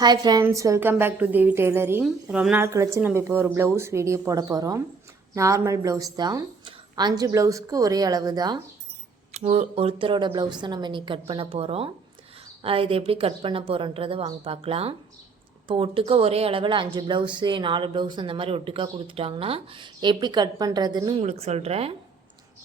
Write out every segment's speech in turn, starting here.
Hi friends welcome back to Devi tailoring ரொம்ப நாள் கழிச்சு நம்ம இப்போ ஒரு ப்ளவுஸ் வீடியோ போட போகிறோம் நார்மல் ப்ளவுஸ் தான். அஞ்சு ப்ளவுஸ்க்கு ஒரே அளவு தான் ஒருத்தரோட ப்ளவுஸ் தான் நம்ம இன்றைக்கி கட் பண்ண போகிறோம் இது எப்படி கட் பண்ண போகிறோன்றதை வாங்க பார்க்கலாம். இப்போ ஒட்டுக்கா ஒரே அளவில் அஞ்சு ப்ளவுஸு நாலு ப்ளவுஸ் அந்த மாதிரி ஒட்டுக்கா கொடுத்துட்டாங்கன்னா எப்படி கட் பண்ணுறதுன்னு உங்களுக்கு சொல்கிறேன்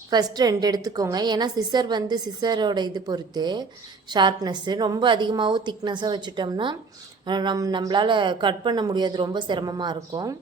ஃபஸ்ட் ரெண்டு எடுத்துக்கோங்க. ஏன்னா சிசர் வந்து சிசரோட இது பொறுத்து ஷார்ப்னஸ்ஸு ரொம்ப அதிகமாகவும் திக்னஸாக வச்சுட்டோம்னா நம் நம்மளால் கட் பண்ண முடியாது. ரொம்ப சிரமமாக இருக்கும்.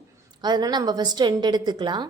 அதனால் நம்ம ஃபஸ்ட்டு ரெண்டு எடுத்துக்கலாம்.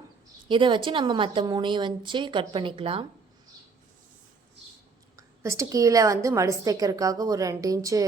இதை வச்சு நம்ம மற்ற மூணையும் வச்சு கட் பண்ணிக்கலாம். ஃபஸ்ட்டு கீழே வந்து மடிச்சு தைக்கிறதுக்காக ஒரு ரெண்டு இன்ச்சு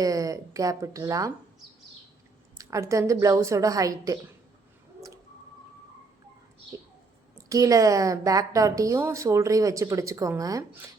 கேப் விட்டுறலாம். அடுத்து வந்து ப்ளவுஸோட ஹைட்டு கீழே பேக் டாட்டியும் ஷோல்டரையும் வச்சு பிடிச்சிக்கோங்க.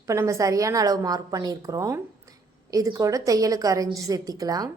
இப்போ நம்ம சரியான அளவு மார்க் பண்ணியிருக்கிறோம். இது கூட தையலுக்கு அரைஞ்சு சேர்த்திக்கலாம்.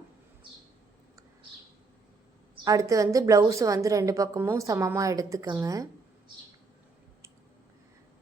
அடுத்து வந்து ப்ளவுஸை வந்து ரெண்டு பக்கமும் சமமாக எடுத்துக்கோங்க.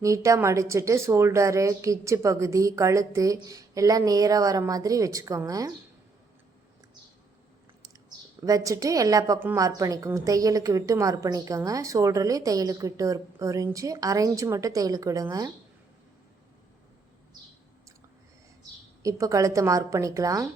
நீட்டாக மடிச்சிட்டு ஷோல்டரு கிச்சு பகுதி கழுத்து எல்லாம் நேராக வர மாதிரி வச்சுக்கோங்க. வச்சுட்டு எல்லா பக்கமும் மார்க் பண்ணிக்கோங்க. தையலுக்கு விட்டு மார்க் பண்ணிக்கோங்க. ஷோல்டர்லேயும் தையலுக்கு விட்டு ஒரு ஒரு இன்ச்சு அரை இன்ச்சு மட்டும் தையலுக்கு விடுங்க. இப்போ கழுத்தை மார்க் பண்ணிக்கலாம்.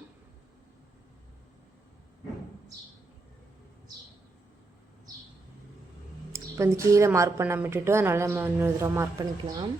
இப்போ வந்து கீழே மார்க் பண்ண விட்டுட்டு அதனால் நம்ம இன்னொரு தடவை மார்க் பண்ணிக்கலாம்.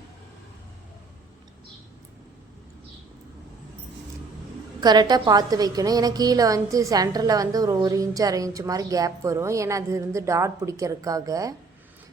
கரெக்டாக பார்த்து வைக்கணும். ஏன்னா கீழே வந்து சென்டரில் வந்து ஒரு ஒரு இன்ச் அரை இன்ச் மாதிரி கேப் வரும். ஏன்னா அது வந்து டாட் பிடிக்கிறதுக்காக.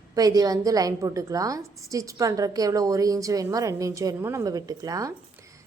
இப்போ இது வந்து லைன் போட்டுக்கலாம். ஸ்டிச் பண்ணுறதுக்கு எவ்வளோ ஒரு இன்ச் வேணுமோ ரெண்டு இன்ச்சு வேணுமோ நம்ம விட்டுக்கலாம்.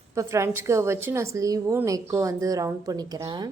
இப்போ ஃப்ரண்ட்ஸ் கவ் வச்சு நான் ஸ்லீவும் நெக்கும் வந்து ரவுண்ட் பண்ணிக்கிறேன்.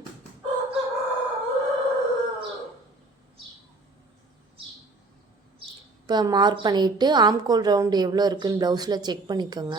இப்போ மார்க் பண்ணிவிட்டு ஆம்கோல் ரவுண்டு எவ்வளோ இருக்குதுன்னு ப்ளவுஸில் செக் பண்ணிக்கோங்க.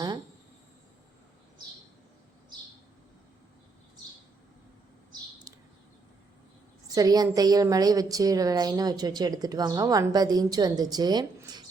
சரியா அந்த தையல் மேலேயே வச்சு லைனை வச்சு வச்சு எடுத்துகிட்டு வாங்க. ஒன்பது இன்ச் வந்துச்சு.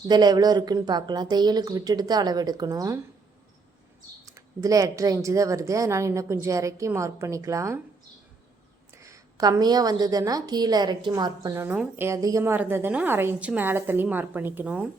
இதில் எவ்வளோ இருக்குதுன்னு பார்க்கலாம். தையலுக்கு விட்டுடுத்து தான் அளவு எடுக்கணும். இதில் எட்டரை இன்ச்சு தான் வருது. அதனால் இன்னும் கொஞ்சம் இறக்கி மார்க் பண்ணிக்கலாம். கம்மியாக வந்ததுன்னா கீழே இறக்கி மார்க் பண்ணணும். அதிகமாக இருந்ததுன்னா அரை இன்ச்சு மேலே தள்ளி மார்க் பண்ணிக்கணும்.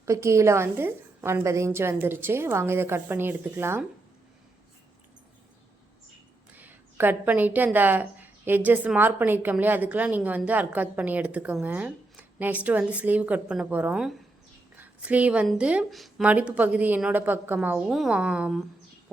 இப்போ கீழே வந்து ஒன்பது இன்ச்சு வந்துருச்சு. வாங்க இதை கட் பண்ணி எடுத்துக்கலாம். கட் பண்ணிவிட்டு அந்த எட்ஜஸ் மார்க் பண்ணியிருக்கோம் இல்லையா? அதுக்கெலாம் நீங்கள் வந்து அர்க்காத் பண்ணி எடுத்துக்கோங்க. நெக்ஸ்ட்டு வந்து ஸ்லீவ் கட் பண்ண போகிறோம் ஸ்லீவ் வந்து மடிப்பு பகுதி என்னோடய பக்கமாகவும்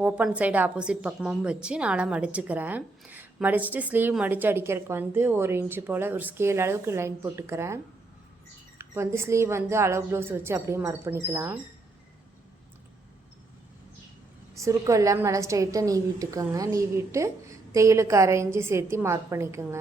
ஓப்பன் சைடு ஆப்போசிட் பக்கமாகவும் வச்சு நானாக மடிச்சுக்கிறேன். மடிச்சுட்டு ஸ்லீவ் மடித்து அடிக்கிறதுக்கு வந்து ஒரு இன்ச்சு போல் ஒரு ஸ்கேல் அளவுக்கு லைன் போட்டுக்கிறேன். இப்போ வந்து ஸ்லீவ் வந்து அளவு ப்ளவுஸ் வச்சு அப்படியே மார்க் பண்ணிக்கலாம். சுருக்கம் இல்லாமல் நல்லா ஸ்ட்ரைட்டாக நீவிட்டுக்கோங்க. நீவிட்டு தேயிலுக்கு அரை இன்ச்சு சேர்த்து மார்க் பண்ணிக்கோங்க.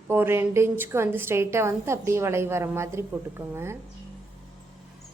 இப்போ ஒரு ரெண்டு இன்ச்சுக்கு வந்து ஸ்ட்ரெயிட்டாக வந்து அப்படியே வளைவு வர மாதிரி போட்டுக்கோங்க.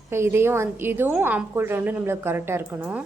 இப்போ இதையும் வந்து இதுவும் ஆம்கோல் ரவுண்டு நம்மளுக்கு கரெக்டாக இருக்கணும்.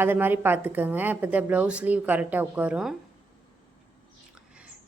அதை மாதிரி பார்த்துக்கோங்க. அப்போ இந்த ப்ளவுஸ் ஸ்லீவ் கரெக்டாக உட்காரும்.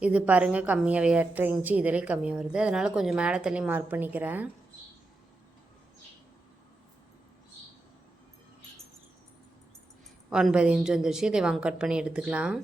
இது பாருங்கள் கம்மியாக எட்டரை இன்ச்சு இதிலே கம்மியாக வருது. அதனால் கொஞ்சம் மேலே தள்ளி மார்க் பண்ணிக்கிறேன். ஒன்பது இன்ச் வந்துருச்சு. இதை வாங்க கட் பண்ணி எடுத்துக்கலாம்.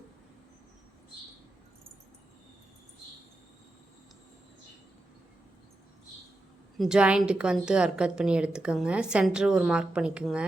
ஜாயிண்ட்டுக்கு வந்து அர்க்கட் பண்ணி எடுத்துக்கோங்க. சென்டர் ஒரு மார்க் பண்ணிக்கோங்க.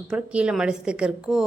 அப்புறம் கீழே மடிச்சதுக்கிறக்கும்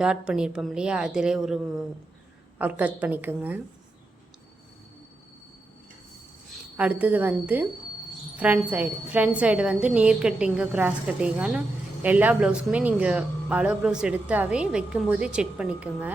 டாட் பண்ணியிருப்போம் இல்லையா? அதிலே ஒரு அர்க்கட் பண்ணிக்கோங்க. அடுத்தது வந்து ஃப்ரண்ட் சைடு ஃப்ரண்ட் சைடு வந்து நீர் கட்டிங்கு கிராஸ் கட்டிங்கான்னு எல்லா ப்ளவுஸ்க்குமே நீங்கள் அளவு ப்ளவுஸ் எடுத்தாவே வைக்கும்போதே செக் பண்ணிக்கோங்க.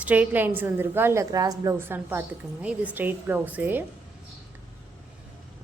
ஸ்ட்ரெயிட் லைன்ஸ் வந்திருக்கா? இல்லை கிராஸ் ப்ளவுஸான்னு பார்த்துக்கோங்க. இது ஸ்ட்ரெயிட் ப்ளவுஸு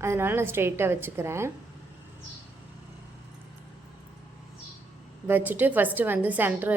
அதனால் நான் ஸ்ட்ரெயிட்டாக வச்சுக்கிறேன். வச்சுட்டு ஃபஸ்ட்டு வந்து சென்ட்ரு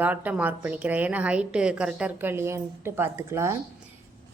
டாட்டை மார்க் பண்ணிக்கிறேன். ஏன்னா ஹைட்டு கரெக்டாக இருக்கா இல்லையான்ட்டு பார்த்துக்கலாம்.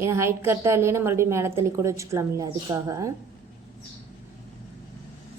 ஏன்னா ஹைட் கரெக்டாக இல்லைன்னா மறுபடியும் மேலே தள்ளி கூட வச்சுக்கலாம் இல்லை அதுக்காக.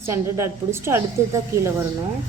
சென்டர் டாட் பிடிச்சிட்டு அடுத்து தான் கீழே வரணும்.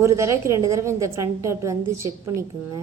ஒரு தடவைக்கு ரெண்டு தடவை இந்த ஃப்ரண்ட் டாட் வந்து செக் பண்ணிக்கோங்க.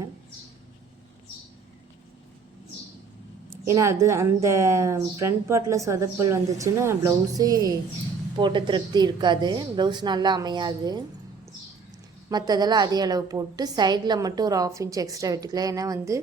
ஏன்னா அது அந்த ஃப்ரண்ட் பார்ட்டில் சொதப்பல் வந்துச்சுன்னா ப்ளவுஸே போட்ட திருப்தி இருக்காது. ப்ளவுஸ் நல்லா அமையாது. மற்றதெல்லாம் அதே அளவு போட்டு சைடில் மட்டும் ஒரு ஆஃப் இன்ச் எக்ஸ்ட்ரா விட்டுக்கலாம். ஏன்னா வந்து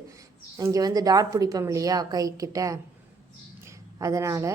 இங்கே வந்து டாட் பிடிப்போம் இல்லையா கைக்கிட்ட. அதனால்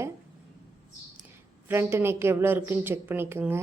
ஃப்ரண்ட் நெக் எவ்வளோ இருக்குதுன்னு செக் பண்ணிக்கோங்க.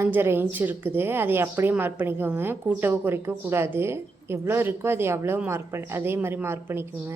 அஞ்சரை இன்ச் இருக்குது. அதை அப்படியே மார்க் பண்ணிக்கோங்க. கூட்டவோ குறைக்கவோ கூடாது. எவ்வளோ இருக்கோ அதை அவ்வளோ மார்க் பண்ணி அதே மாதிரி மார்க் பண்ணிக்கோங்க.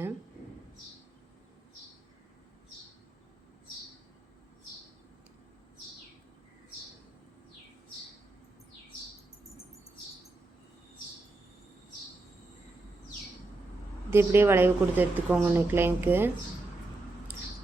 இது இப்படியே வளைவு கொடுத்து எடுத்துக்கோங்க நெக்லைனுக்கு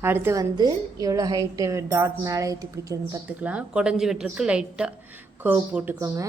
அடுத்து வந்து எவ்வளோ ஹைட்டு டாட் மேலே ஏற்றி பிடிக்கிறதுன்னு பார்த்துக்கலாம் குடஞ்சி விட்டுருக்கு லைட்டாக கர்வ் போட்டுக்கோங்க.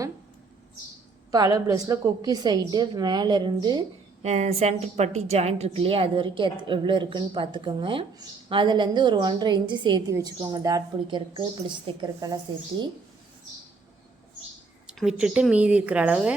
இப்போ அளவு ப்ளவுஸில் கொக்கி சைடு மேலேருந்து சென்டர் பட்டி ஜாயிண்ட் இருக்கு இல்லையா அது வரைக்கும் எத் எவ்வளோ இருக்குன்னு பார்த்துக்கோங்க. அதுலேருந்து ஒரு ஒன்றரை இன்ச்சு சேர்த்து வச்சுக்கோங்க. டாட் பிடிக்கிறதுக்கு பிடிச்சி தைக்கிறதுக்கெல்லாம் சேர்த்து. விட்டுட்டு மீதி இருக்கிற அளவை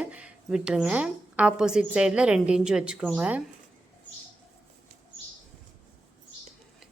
விட்டுருங்க. ஆப்போசிட் சைடில் ரெண்டு இன்ச்சு வச்சுக்கோங்க.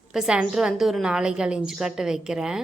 இப்போ சென்டர் வந்து ஒரு நாளைக்கால் இன்ச்சு காட்ட வைக்கிறேன்.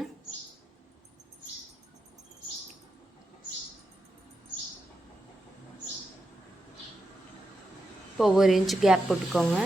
இப்போ ஒவ்வொரு இன்ச்சு கேப் போட்டுக்கோங்க.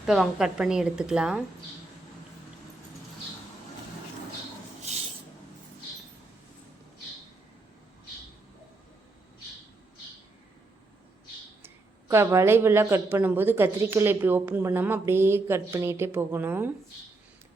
இப்போ வாங்க கட் பண்ணி எடுத்துக்கலாம். க வளைவெல்லாம் கட் பண்ணும்போது கத்திரிக்கோலை இப்படி ஓப்பன் பண்ணாமல் அப்படியே கட் பண்ணிகிட்டே போகணும்.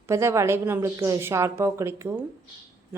இப்போ தான் வளைவு நம்மளுக்கு ஷார்ப்பாக கிடைக்கும்.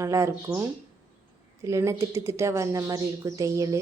நல்லாயிருக்கும் இல்லைன்னா திட்டு திட்டாக வந்த மாதிரி இருக்கும் தையல்.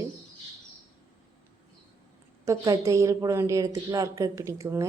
இப்போ க தையல் போட வேண்டிய இடத்துக்குலாம் அர்க்கட் பிடிக்குங்க.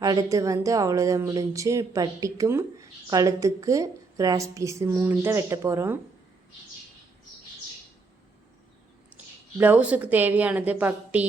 அடுத்து வந்து அவ்வளோதான் முடிஞ்சு பட்டிக்கும் கழுத்துக்கு கிராஸ் பீஸு மூணு தான் வெட்ட போகிறோம் ப்ளவுஸுக்கு தேவையானது பட்டி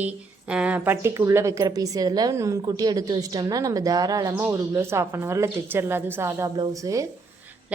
பட்டிக்கு உள்ளே வைக்கிற பீஸ் இதில் முன்கூட்டி எடுத்து வச்சிட்டோம்னா நம்ம தாராளமாக ஒரு ப்ளவுஸ் ஆஃப் அன் ஹவரில் தைச்சிடலாம் அது சாதா ப்ளவுஸு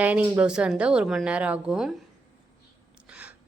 லைனிங் ப்ளவுஸு வந்தால் ஒரு மணி நேரம் ஆகும்.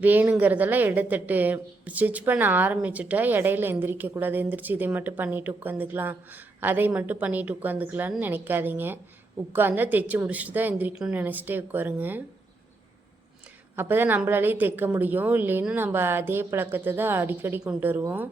வேணுங்கிறதெல்லாம் எடுத்துட்டு ஸ்டிச் பண்ண ஆரம்பிச்சுட்டா இடையில எந்திரிக்கக்கூடாது எந்திரிச்சு இதை மட்டும் பண்ணிட்டு உட்காந்துக்கலாம். அதை மட்டும் பண்ணிட்டு உட்காந்துக்கலான்னு நினைக்காதீங்க. உட்காந்தா தைச்சி முடிச்சுட்டு தான் எந்திரிக்கணும்னு நினச்சிட்டே உட்காருங்க. அப்போ தான் நம்மளாலேயே தைக்க முடியும். இல்லைன்னா நம்ம அதே பழக்கத்தை தான் அடிக்கடி கொண்டு வருவோம்.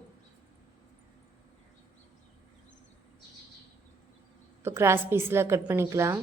இப்போ கிராஸ் பீஸ்லாம் கட் பண்ணிக்கலாம்.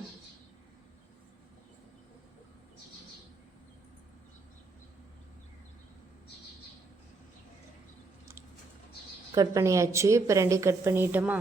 கட் பண்ணியாச்சு. இப்போ ரெண்டையும் கட் பண்ணிட்டோமா?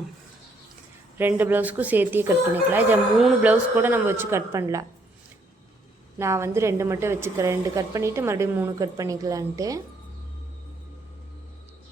ரெண்டு ப்ளவுஸ்க்கும் சேர்த்தியே கட் பண்ணிக்கலாம். இதை மூணு ப்ளவுஸ் கூட நம்ம வச்சு கட் பண்ணலாம். நான் வந்து ரெண்டு மட்டும் வச்சுக்கிறேன். ரெண்டு கட் பண்ணிவிட்டு மறுபடியும் மூணு கட் பண்ணிக்கலான்ட்டு.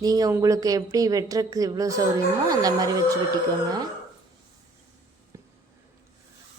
நீங்கள் உங்களுக்கு எப்படி வெட்டுறதுக்கு எவ்வளோ சௌகரியமோ அந்த மாதிரி வச்சு வெட்டிக்கோங்க.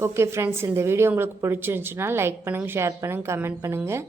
ஓகே ஃப்ரெண்ட்ஸ் இந்த வீடியோ உங்களுக்கு பிடிச்சிருந்துச்சுன்னா லைக் பண்ணுங்கள் ஷேர் பண்ணுங்கள் கமெண்ட் பண்ணுங்கள்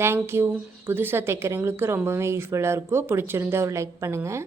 தேங்க்யூ புதுசாக தைக்கிறவங்களுக்கு ரொம்பவே யூஸ்ஃபுல்லாக இருக்கும். பிடிச்சிருந்தா ஒரு லைக் பண்ணுங்கள்